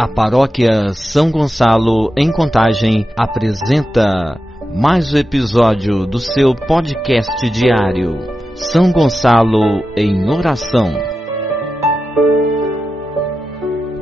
A paróquia São Gonçalo, em Contagem, apresenta mais um episódio do seu podcast diário. São Gonçalo em Oração.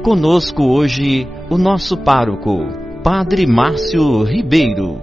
Conosco hoje o nosso pároco, Padre Márcio Ribeiro.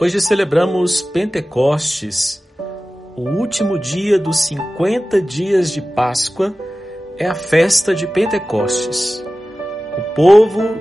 Hoje celebramos Pentecostes, o último dia dos 50 dias de Páscoa é a festa de Pentecostes. O povo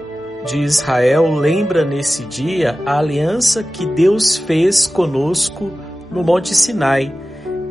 de Israel lembra nesse dia a aliança que Deus fez conosco no Monte Sinai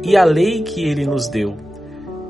e a lei que ele nos deu.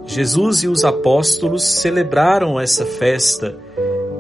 Jesus e os apóstolos celebraram essa festa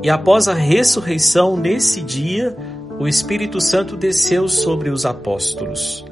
e após a ressurreição nesse dia, o Espírito Santo desceu sobre os apóstolos.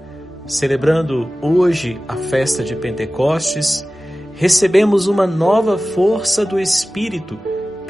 Celebrando hoje a festa de Pentecostes, recebemos uma nova força do Espírito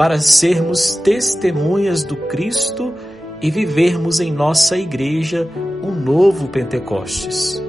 para sermos testemunhas do Cristo e vivermos em nossa igreja um novo Pentecostes.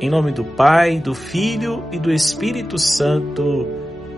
Em nome do Pai, do Filho e do Espírito Santo.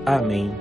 Amém.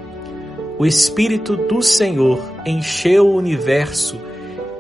O Espírito do Senhor encheu o universo,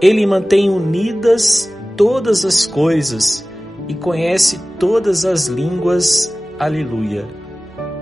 ele mantém unidas todas as coisas e conhece todas as línguas. Aleluia.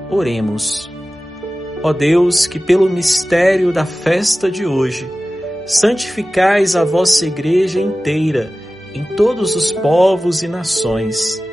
Oremos. Ó Deus, que pelo mistério da festa de hoje santificais a vossa igreja inteira em todos os povos e nações.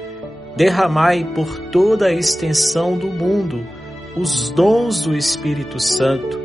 Derramai por toda a extensão do mundo os dons do Espírito Santo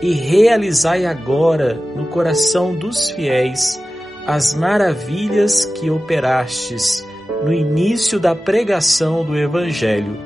e realizai agora no coração dos fiéis as maravilhas que operastes no início da pregação do Evangelho.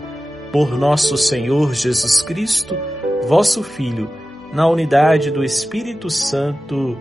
Por nosso Senhor Jesus Cristo, vosso Filho, na unidade do Espírito Santo.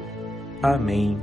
Amém.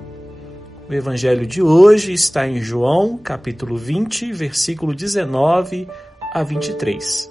O evangelho de hoje está em João, capítulo 20, versículo 19 a 23.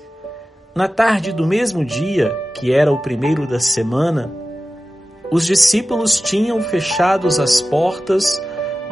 Na tarde do mesmo dia, que era o primeiro da semana, os discípulos tinham fechado as portas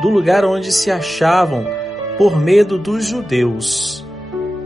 do lugar onde se achavam por medo dos judeus.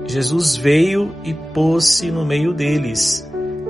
Jesus veio e pôs-se no meio deles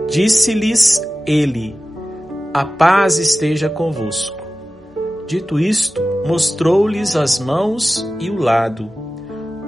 Disse-lhes ele: A paz esteja convosco. Dito isto, mostrou-lhes as mãos e o lado.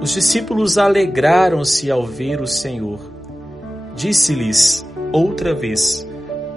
Os discípulos alegraram-se ao ver o Senhor. Disse-lhes outra vez: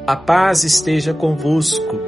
A paz esteja convosco.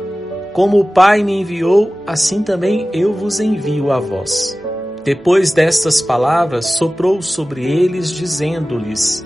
Como o Pai me enviou, assim também eu vos envio a vós. Depois destas palavras, soprou sobre eles, dizendo-lhes: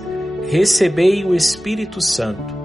recebei o Espírito Santo.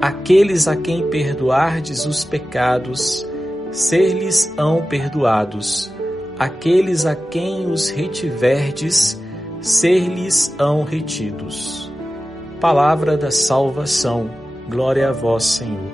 Aqueles a quem perdoardes os pecados, ser-lhes-ão perdoados. Aqueles a quem os retiverdes, ser-lhes-ão retidos. Palavra da salvação. Glória a vós, Senhor.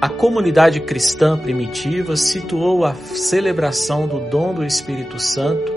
A comunidade cristã primitiva situou a celebração do dom do Espírito Santo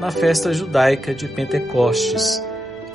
na festa judaica de Pentecostes,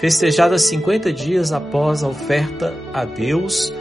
festejada 50 dias após a oferta a Deus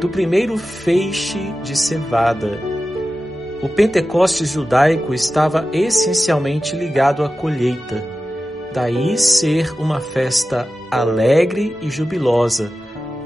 do primeiro feixe de cevada. O Pentecostes judaico estava essencialmente ligado à colheita, daí ser uma festa alegre e jubilosa,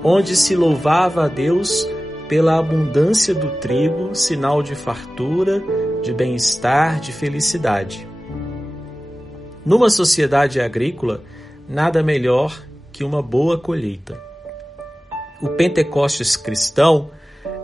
onde se louvava a Deus pela abundância do trigo, sinal de fartura, de bem-estar, de felicidade. Numa sociedade agrícola, nada melhor que uma boa colheita. O Pentecostes cristão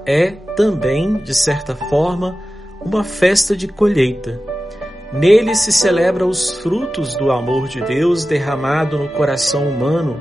é também, de certa forma, uma festa de colheita. Nele se celebra os frutos do amor de Deus derramado no coração humano,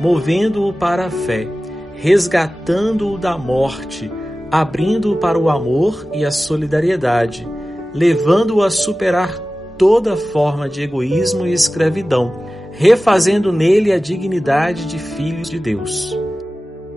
movendo-o para a fé, resgatando-o da morte, abrindo-o para o amor e a solidariedade, levando-o a superar toda forma de egoísmo e escravidão, refazendo nele a dignidade de filhos de Deus.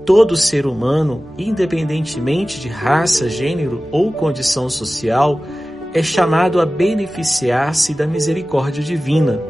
Todo ser humano, independentemente de raça, gênero ou condição social, é chamado a beneficiar-se da misericórdia divina.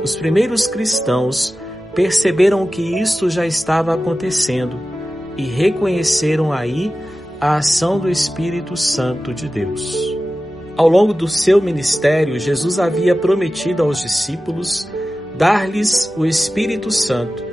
Os primeiros cristãos perceberam que isto já estava acontecendo e reconheceram aí a ação do Espírito Santo de Deus. Ao longo do seu ministério, Jesus havia prometido aos discípulos dar-lhes o Espírito Santo,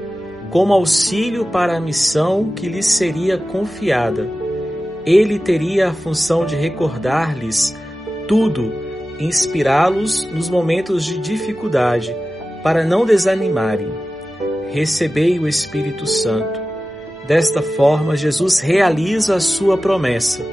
como auxílio para a missão que lhes seria confiada. ele teria a função de recordar-lhes tudo, inspirá-los nos momentos de dificuldade, para não desanimarem. Recebei o Espírito Santo. Desta forma, Jesus realiza a sua promessa.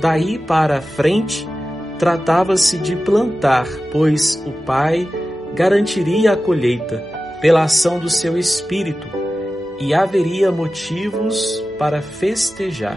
Daí para frente, tratava-se de plantar, pois o Pai garantiria a colheita pela ação do seu Espírito e haveria motivos para festejar.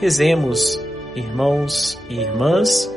Rezemos, irmãos e irmãs,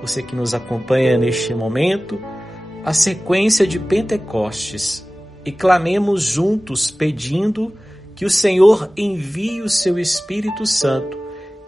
você que nos acompanha neste momento, a sequência de Pentecostes e clamemos juntos pedindo que o Senhor envie o seu Espírito Santo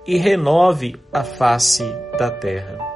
e renove a face da terra.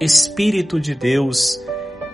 Espírito de Deus,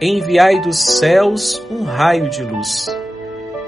enviai dos céus um raio de luz.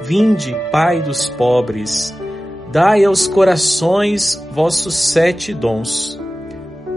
Vinde, Pai dos pobres, dai aos corações vossos sete dons.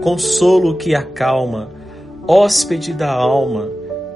Consolo que acalma, hóspede da alma,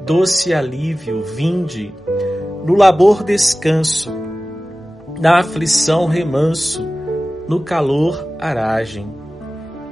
doce alívio, vinde. No labor descanso, na aflição remanso, no calor aragem.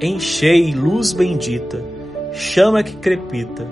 Enchei luz bendita, chama que crepita,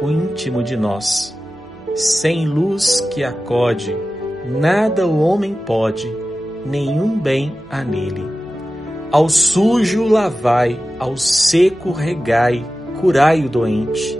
o íntimo de nós. Sem luz que acode, nada o homem pode, nenhum bem há nele. Ao sujo lavai, ao seco regai, curai o doente.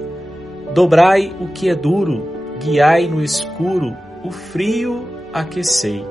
Dobrai o que é duro, guiai no escuro, o frio aquecei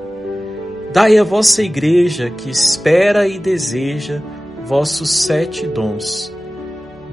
Dai a vossa igreja que espera e deseja vossos sete dons.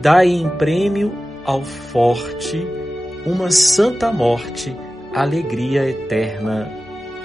Dai em prêmio ao forte uma santa morte, alegria eterna.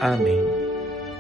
Amém.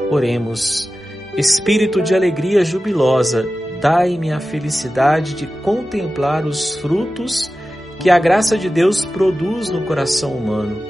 Oremos. Espírito de alegria jubilosa, dai-me a felicidade de contemplar os frutos que a graça de Deus produz no coração humano,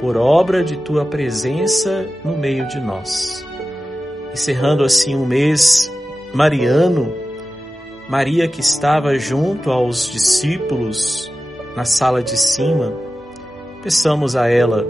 por obra de tua presença no meio de nós encerrando assim um mês mariano, Maria que estava junto aos discípulos na sala de cima, peçamos a ela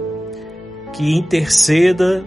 que interceda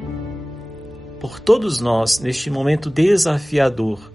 por todos nós neste momento desafiador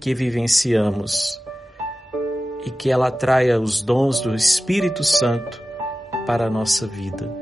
que vivenciamos e que ela traia os dons do Espírito Santo para a nossa vida.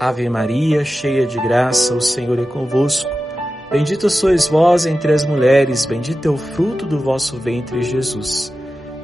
Ave Maria, cheia de graça, o Senhor é convosco. Bendita sois vós entre as mulheres, bendito é o fruto do vosso ventre, Jesus.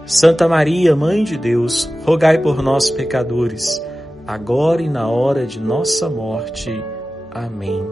Santa Maria, Mãe de Deus, rogai por nós, pecadores, agora e na hora de nossa morte. Amém.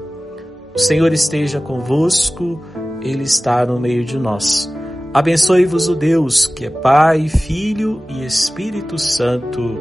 O Senhor esteja convosco, Ele está no meio de nós. Abençoe-vos o Deus, que é Pai, Filho e Espírito Santo.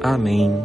Amém.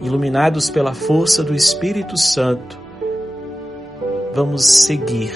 Iluminados pela força do Espírito Santo, vamos seguir,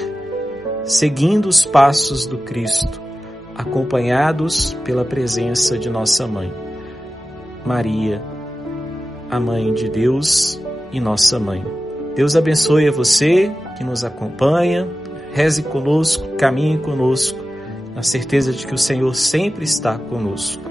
seguindo os passos do Cristo, acompanhados pela presença de nossa mãe, Maria, a mãe de Deus e nossa mãe. Deus abençoe a você que nos acompanha, reze conosco, caminhe conosco, na certeza de que o Senhor sempre está conosco.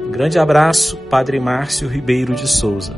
Um grande abraço, Padre Márcio Ribeiro de Souza.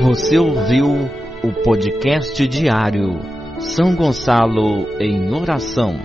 Você ouviu o podcast diário São Gonçalo em Oração.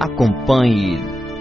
Acompanhe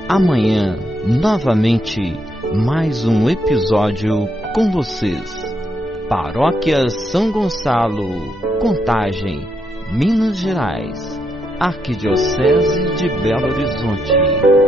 amanhã novamente mais um episódio com vocês. Paróquia São Gonçalo, Contagem, Minas Gerais, Arquidiocese de Belo Horizonte.